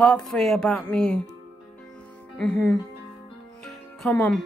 part three about me. Mhm. Come on.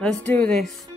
Let's do this.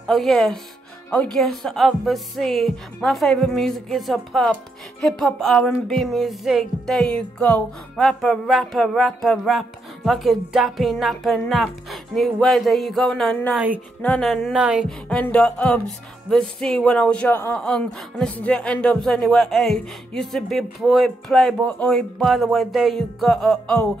Oh yes, oh yes, obviously. My favorite music is hip hop, hip hop R&B music. There you go, rapper, rapper, rapper, rap like a dappy napper nap. New way, there you go, na na, na na na, and the ups. But see, when I was young, uh, uh, I listened to end ups anyway. Hey, used to be boy, playboy. Oh, by the way, there you go. Oh,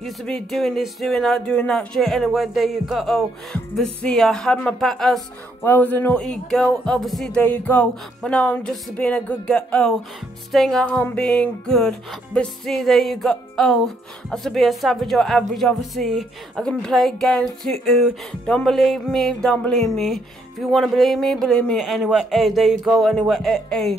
used to be doing this, doing that, doing that shit. Anyway, there you go. Oh, but see, I had my past. Well, I was a naughty girl. Obviously, there you go. But now I'm just being a good girl. Oh, staying at home, being good. But see, there you go. Oh, I should be a savage or average. Obviously, I can play games too. Don't believe me, don't believe me. If you wanna believe me, believe me. Anyway, hey, there you go. Anyway, hey, hey.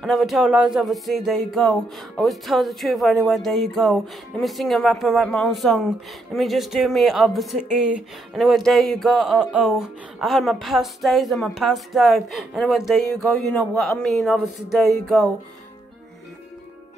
I never tell lies. Obviously, there you go. I always tell the truth. Anyway, there you go. Let me sing and rap and write my own song. Let me just do me. Obviously, anyway, there you go. Oh, oh. I had my past days and my past life. Anyway, there you go. You know what I mean. Obviously, there you go.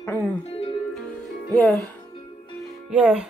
Mm. Yeah. Yeah.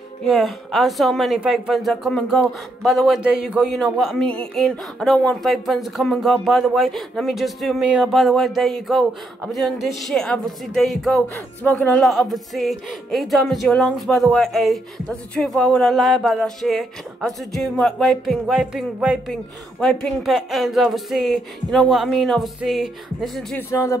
Yeah, I have so many fake friends that come and go. By the way, there you go. You know what I mean? I don't want fake friends to come and go. By the way, let me just do me. By the way, there you go. I'm doing this shit. Obviously, there you go. Smoking a lot. Obviously, eight times your lungs. By the way, hey, that's the truth. Why would I lie about that shit? I to do my raping, raping, raping, raping pet ends. Obviously, you know what I mean. Obviously, listen to Snow Tha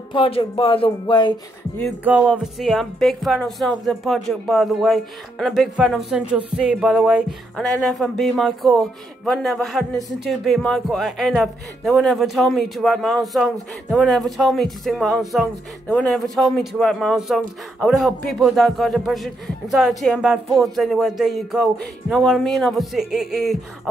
Product. By the way, you go. Obviously, I'm a big fan of Snow Tha Product. By the way, and a big fan of Central Cee, by the way, and NF and B Michael. If I never had listened to B Michael and NF, they would never told me to write my own songs. They would never told me to sing my own songs. They would never told me to write my own songs. I would help people that got depression, anxiety, and bad thoughts. Anyway, there you go. You know what I mean? Obviously, eh, eh. I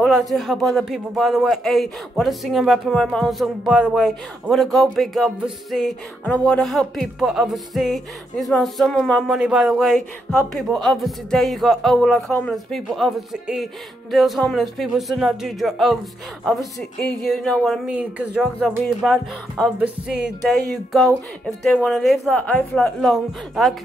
would like to help other people, by the way. A, want to sing and rap and write my own song, by the way. I want to go big, obviously, and I want to help people, obviously. Use my some of my money, by the way. Help people, obviously. There you go. Oh, like homeless people, obviously. Those homeless people should not do drugs. Obviously, you know what I mean, because drugs are really bad. Obviously, there you go. If they want to live that life like long, like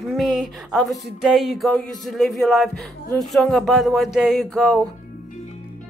me, obviously, there you go. You should live your life so stronger. By the way, there you go.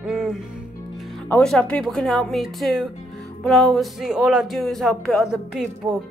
Mm. I wish that people can help me too, but obviously, all I do is help other people.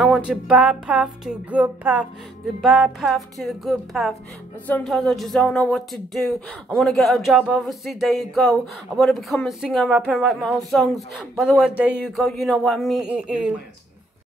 I want to bad path to good path, the bad path to the good path. But sometimes I just don't know what to do. I want to get a job, obviously, there you go. I want to become a singer, rapper, and write my own songs. By the way, there you go, you know what I mean.